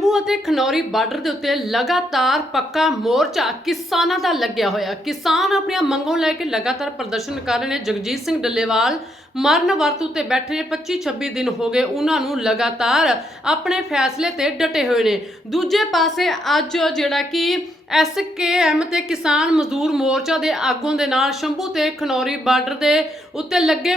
ਸ਼ੰਭੂ ਅਤੇ ਖਨੌਰੀ ਬਾਰਡਰ ਦੇ ਉੱਤੇ ਲਗਾਤਾਰ ਪੱਕਾ ਮੋਰਚਾ ਕਿਸਾਨਾਂ ਦਾ ਲੱਗਿਆ ਹੋਇਆ। ਕਿਸਾਨ ਆਪਣੀਆਂ ਮੰਗਾਂ ਲੈ ਕੇ ਲਗਾਤਾਰ ਪ੍ਰਦਰਸ਼ਨ ਕਰ ਰਹੇ ਨੇ। ਜਗਜੀਤ ਸਿੰਘ ਡੱਲੇਵਾਲ ਮਰਨ ਵਰਤ ਉੱਤੇ ਬੈਠੇ ਨੇ। 25 26 ਦਿਨ ਹੋ ਗਏ ਉਹਨਾਂ ਨੂੰ ਲਗਾਤਾਰ ਆਪਣੇ ਫੈਸਲੇ ਤੇ ਡਟੇ ਹੋਏ ਨੇ। ਦੂਜੇ ਪਾਸੇ ਅੱਜ ਜਿਹੜਾ ਕਿ ਐਸਕੇਐਮ ਤੇ ਕਿਸਾਨ ਮਜ਼ਦੂਰ ਮੋਰਚਾ ਦੇ ਆਗੂਆਂ ਦੇ ਨਾਲ ਸ਼ੰਭੂ ਤੇ ਖਨੌਰੀ ਬਾਰਡਰ ਦੇ ਉੱਤੇ ਲੱਗੇ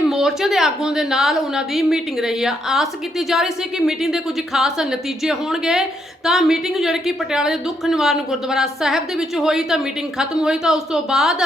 ਮੋਰਚੇ ਦੇ ਆਗੂਆਂ ਦੇ ਨਾਲ ਉਹਨਾਂ ਦੀ ਮੀਟਿੰਗ ਰਹੀ ਆ। ਆਸ ਕੀਤੀ ਜਾ ਰਹੀ ਸੀ ਕਿ ਮੀਟਿੰਗ ਦੇ ਕੁਝ ਖਾਸ ਨਤੀਜੇ ਹੋਣਗੇ। ਤਾਂ ਮੀਟਿੰਗ ਜਿਹੜੀ ਕਿ ਪਟਿਆਲਾ ਦੇ ਦੁੱਖ ਨਿਵਾਰਨ ਗੁਰਦੁਆਰਾ ਸਾਹਿਬ ਦੇ ਵਿੱਚ ਹੋਈ, ਤਾਂ ਮੀਟਿੰਗ ਖਤਮ ਹੋਈ, ਤਾਂ ਉਸ ਤੋਂ ਬਾਅਦ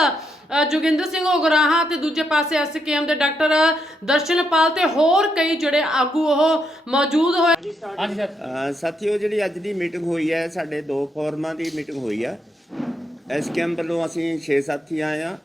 ਜੋਗਿੰਦਰ ਸਿੰਘ ਉਗਰਾਹਾਂ ਤੇ ਦੂਜੇ ਪਾਸੇ ਐਸਕੇਐਮ ਦੇ ਡਾਕਟਰ ਦਰਸ਼ਨਪਾਲ ਤੇ ਹੋਰ ਕਈ ਜਿਹੜੇ ਆਗੂ ਉਹ ਮੌਜੂਦ ਹੋਏ। ਹਾਂਜੀ ਸਰ। ਸਾਥੀਓ ਜਿਹੜੀ ਅੱਜ ਦੀ ਮੀਟਿੰਗ ਹੋਈ ਹੈ ਸਾਡੇ ਦੋ ਫੋਰਮਾਂ ਦੀ ਮੀਟਿੰਗ ਹੋਈ ਆ। ਐਸਕੇਐਮ ਵੱਲੋਂ ਅਸੀਂ 6 ਸਾਥੀ ਆਏ ਆ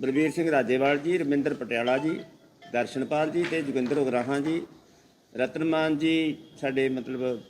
ਬਲਬੀਰ ਸਿੰਘ ਰਾਜੇਵਾਲ ਜੀ ਰਮਿੰਦਰ ਪਟਿਆਲਾ ਜੀ ਦਰਸ਼ਨਪਾਲ ਜੀ ਤੇ ਜੋਗਿੰਦਰ ਉਗਰਾਹਾਂ ਜੀ। ਰਤਨਮਾਨ ਜੀ ਸਾਡੇ ਮਤਲਬ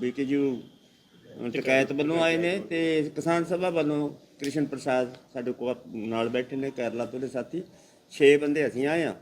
ਬੀਕੇਯੂ ਟਕੈਤ ਵੱਲੋਂ ਆਏ ਨੇ ਤੇ ਕਿਸਾਨ ਸਭਾ ਵੱਲੋਂ ਕ੍ਰਿਸ਼ਨ ਪ੍ਰਸਾਦ ਸਾਡੇ ਕੋਲ ਨਾਲ ਬੈਠੇ ਨੇ ਕੇਰਲਾ ਤੋਂ ਦੇ ਸਾਥੀ। 6 ਬੰਦੇ ਅਸੀਂ ਆਏ ਆ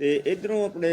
ਤੇ ਇਧਰੋਂ ਆਪਣੇ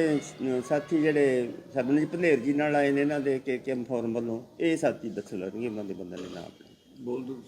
ਸਾਥੀ ਜਿਹੜੇ ਸਰਬਨਜੀਤ ਭੰਦੇਰ ਜੀ ਨਾਲ ਆਏ ਨੇ ਇਹਨਾਂ ਦੇ ਕੇ ਕੇ ਫੋਰਮ ਵੱਲੋਂ। ਇਹ ਸਾਥੀ ਦੱਸ ਲੈਣਗੇ ਉਹਨਾਂ ਦੇ ਬੰਦੇ ਦੇ ਨਾਮ। ਬੋਲ ਦੋ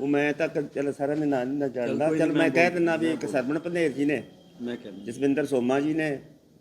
ਉਹ ਮੈਂ ਤਾਂ ਚੱਲ ਸਾਰਿਆਂ ਦੇ ਨਾਂ ਨਹੀਂ ਨਾ ਜਾਣਦਾ। ਚੱਲ ਮੈਂ ਕਹਿ ਦਿੰਦਾ ਵੀ ਇੱਕ ਸਰਬਨ ਭੰਦੇਰ ਜੀ ਨੇ ਮੈਂ ਕਹਿੰਦਾ ਜਸਵਿੰਦਰ ਸੋਮਾ ਜੀ ਨੇ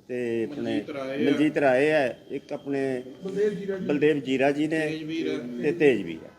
ਤੇ ਆਪਣੇ ਮਨਜੀਤ ਰਾਏ ਹੈ ਇੱਕ ਆਪਣੇ ਬਲਦੇਵ ਜੀਰਾ ਜੀ। ਨੇ ਤੇ ਤੇਜਵੀਰ ਹੈ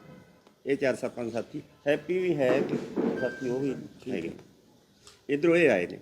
ਇਹ ਚਾਰ ਸੱਤ ਪੰਜ ਸਾਥੀ। ਹੈਪੀ ਵੀ ਹੈ ਕਿ ਸਾਥੀ ਉਹ ਵੀ ਹੈਗੇ। ਇਧਰੋਂ ਇਹ ਆਏ ਨੇ।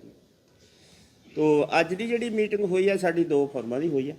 ਤੋ ਅੱਜ ਦੀ ਜਿਹੜੀ ਮੀਟਿੰਗ ਹੋਈ ਹੈ ਸਾਡੀ ਦੋ ਫਰਮਾਂ ਦੀ ਹੋਈ ਹੈ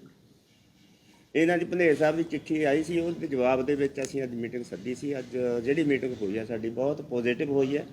ਇਹਨਾਂ ਦੀ ਭੰਦੇਰ ਸਾਹਿਬ ਦੀ ਚਿੱਠੀ ਆਈ ਸੀ ਉਹਦੇ ਜਵਾਬ ਦੇ ਵਿੱਚ ਅਸੀਂ ਅੱਜ ਮੀਟਿੰਗ ਸੱਦੀ ਸੀ। ਅੱਜ ਜਿਹੜੀ ਮੀਟਿੰਗ ਹੋਈ ਹੈ ਸਾਡੀ ਬਹੁਤ ਪੋਜ਼ਿਟਿਵ ਹੋਈ ਹੈ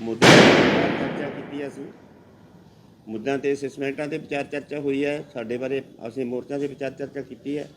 ਮੁੱਦਿਆਂ ਤੇ ਚਰਚਾ ਕੀਤੀ ਅਸੀਂ। ਮੁੱਦਿਆਂ ਤੇ ਅਸੈਸਮੈਂਟਾਂ ਤੇ ਵਿਚਾਰ ਚਰਚਾ ਹੋਈ ਹੈ। ਸਾਡੇ ਬਾਰੇ ਅਸੀਂ ਮੋਰਚਾ 'ਤੇ ਵਿਚਾਰ ਚਰਚਾ ਕੀਤੀ ਹੈ।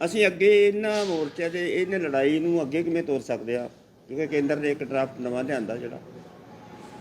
ਅਸੀਂ ਅੱਗੇ ਇਹਨਾਂ ਮੋਰਚਿਆਂ ਦੇ, ਇਹਨਾਂ ਲੜਾਈ ਨੂੰ ਅੱਗੇ ਕਿਵੇਂ ਤੋਰ ਸਕਦੇ ਆ ਕਿਉਂਕਿ ਕੇਂਦਰ ਨੇ ਇੱਕ ਡਰਾਫਟ ਨਵਾਂ ਲਿਆਂਦਾ ਜਿਹੜਾ,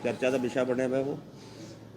ਚਰਚਾ ਦਾ ਵਿਸ਼ਾ ਬਣਿਆ ਹੋਇਆ ਉਹ।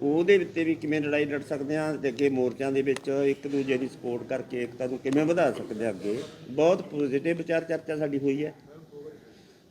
ਉਹਦੇ ਉੱਤੇ ਵੀ ਕਿਵੇਂ ਲੜਾਈ ਲੜ ਸਕਦੇ ਆ ਤੇ ਅੱਗੇ ਮੋਰਚਿਆਂ ਦੇ ਵਿੱਚ ਇੱਕ ਦੂਜੇ ਦੀ ਸਪੋਰਟ ਕਰਕੇ ਏਕਤਾ ਨੂੰ ਕਿਵੇਂ ਵਧਾ ਸਕਦੇ ਆ ਅੱਗੇ? ਬਹੁਤ ਪੋਜ਼ਿਟਿਵ ਵਿਚਾਰ ਚਰਚਾ ਸਾਡੀ ਹੋਈ ਹੈ।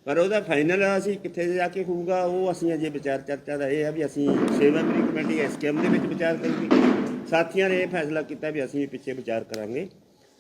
ਪਰ ਉਹਦਾ ਫਾਈਨਲ ਅਸੀਂ ਕਿੱਥੇ ਜਾ ਕੇ ਹੋਊਗਾ, ਉਹ ਅਸੀਂ ਅਜੇ ਵਿਚਾਰ ਚਰਚਾ ਦਾ ਇਹ ਹੈ ਵੀ ਅਸੀਂ ਸੇਵਾ ਕਮੇਟੀ ਐਸਕੇਐਮ ਦੇ ਵਿੱਚ ਵਿਚਾਰ ਕਰਾਂਗੇ ਸਾਥੀਆਂ ਨੇ ਇਹ ਫੈਸਲਾ ਕੀਤਾ ਵੀ ਅਸੀਂ ਪਿੱਛੇ ਵਿਚਾਰ ਕਰਾਂਗੇ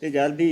ਤੇ ਜਲਦੀ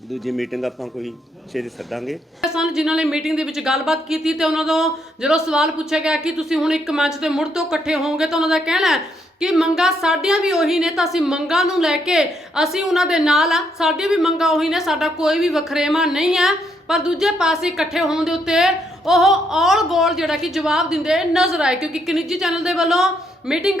ਦੂਜੀ ਮੀਟਿੰਗ ਆਪਾਂ ਕੋਈ ਛੇਤੀ ਸੱਦਾਂਗੇ ਸਨ ਜਿਨ੍ਹਾਂ ਨੇ ਮੀਟਿੰਗ ਦੇ ਵਿੱਚ ਗੱਲਬਾਤ ਕੀਤੀ ਤੇ ਉਹਨਾਂ ਤੋਂ ਜਦੋਂ ਸਵਾਲ ਪੁੱਛਿਆ ਗਿਆ ਕਿ ਤੁਸੀਂ ਹੁਣ ਇੱਕ ਮੰਚ ਤੇ ਮੁੜ ਤੋਂ ਇਕੱਠੇ ਹੋਵੋਗੇ ਤਾਂ ਉਹਨਾਂ ਦਾ ਕਹਿਣਾ ਹੈ ਕਿ ਮੰਗਾਂ ਸਾਡੀਆਂ ਵੀ ਉਹੀ ਨੇ ਤਾਂ ਅਸੀਂ ਮੰਗਾਂ ਨੂੰ ਲੈ ਕੇ ਅਸੀਂ ਉਹਨਾਂ ਦੇ ਨਾਲ ਆ। ਸਾਡੀਆਂ ਵੀ ਮੰਗਾਂ ਉਹੀ ਨੇ, ਸਾਡਾ ਕੋਈ ਵੀ ਵਖਰੇਵਾ ਨਹੀਂ ਹੈ। ਪਰ ਦੂਜੇ ਪਾਸੇ ਇਕੱਠੇ ਹੋਣ ਦੇ ਉੱਤੇ ਉਹ ਔਲ ਗੋਲ ਜਿਹੜਾ ਕਿ ਜਵਾਬ ਦਿੰਦੇ ਨਜ਼ਰ ਆਏ, ਕਿਉਂਕਿ ਇੱਕ ਨਿੱਜੀ ਚੈਨਲ ਦੇ ਵੱਲੋਂ ਮੀਟਿੰਗ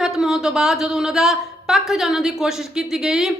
ਖਤਮ ਹੋਣ ਤੋਂ ਬਾਅਦ ਜਦੋਂ ਉਹਨਾਂ ਦਾ ਪੱਖ ਜਾਣਨ ਦੀ ਕੋਸ਼ਿਸ਼ ਕੀਤੀ ਗਈ,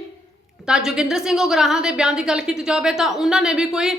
ਤਾਂ ਜੋਗਿੰਦਰ ਸਿੰਘ ਉਗਰਾਹਾਂ ਦੇ ਬਿਆਨ ਦੀ ਗੱਲ ਕੀਤੀ ਜਾਵੇ ਤਾਂ ਉਹਨਾਂ ਨੇ ਵੀ ਕੋਈ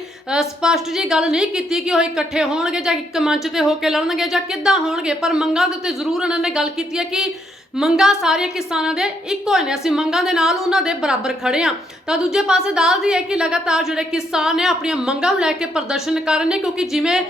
ਸਪਸ਼ਟ ਜੀ ਗੱਲ ਨਹੀਂ ਕੀਤੀ ਕਿ ਉਹ ਇਕੱਠੇ ਹੋਣਗੇ ਜਾਂ ਇੱਕ ਮੰਚ ਤੇ ਹੋ ਕੇ ਲੜਨਗੇ ਜਾਂ ਕਿੱਦਾਂ ਹੋਣਗੇ, ਪਰ ਮੰਗਾਂ ਦੇ ਉੱਤੇ ਜ਼ਰੂਰ ਉਹਨਾਂ ਨੇ ਗੱਲ ਕੀਤੀ ਹੈ ਕਿ ਮੰਗਾਂ ਸਾਰੀਆਂ ਕਿਸਾਨਾਂ ਦੇ ਇੱਕੋ ਨੇ। ਅਸੀਂ ਮੰਗਾਂ ਦੇ ਨਾਲ ਉਹਨਾਂ ਦੇ ਬਰਾਬਰ ਖੜੇ ਆ ਤਾਂ ਦੂਜੇ ਪਾਸੇ ਦੱਸਦੀ ਹੈ ਕਿ ਲਗਾਤਾਰ ਜਿਹੜੇ ਕਿਸਾਨ ਨੇ ਆਪਣੀਆਂ ਮੰਗਾਂ ਨੂੰ ਲੈ ਕੇ ਪ੍ਰਦਰਸ਼ਨ ਕਰ ਰਹੇ ਨੇ, ਕਿਉਂਕਿ ਜਿਵੇਂ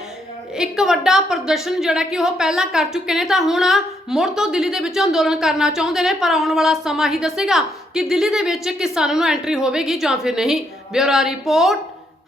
ਇੱਕ ਵੱਡਾ ਪ੍ਰਦਰਸ਼ਨ ਜਿਹੜਾ ਕਿ ਉਹ ਪਹਿਲਾਂ ਕਰ ਚੁੱਕੇ ਨੇ, ਤਾਂ ਹੁਣ ਮੁੜ ਤੋਂ ਦਿੱਲੀ ਦੇ ਵਿੱਚ ਅੰਦੋਲਨ ਕਰਨਾ ਚਾਹੁੰਦੇ ਨੇ। ਪਰ ਆਉਣ ਵਾਲਾ ਸਮਾਂ ਹੀ ਦੱਸੇਗਾ ਕਿ ਦਿੱਲੀ ਦੇ ਵਿੱਚ ਕਿਸਾਨਾਂ ਨੂੰ ਐਂਟਰੀ ਹੋਵੇਗੀ ਜਾਂ ਫਿਰ ਨਹੀਂ। Bureau report,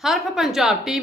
Haraf Punjab TV.